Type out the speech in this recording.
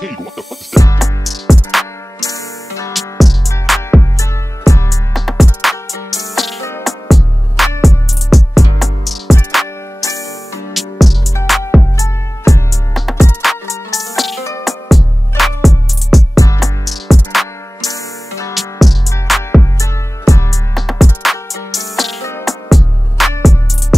Hey, what the fuck is that?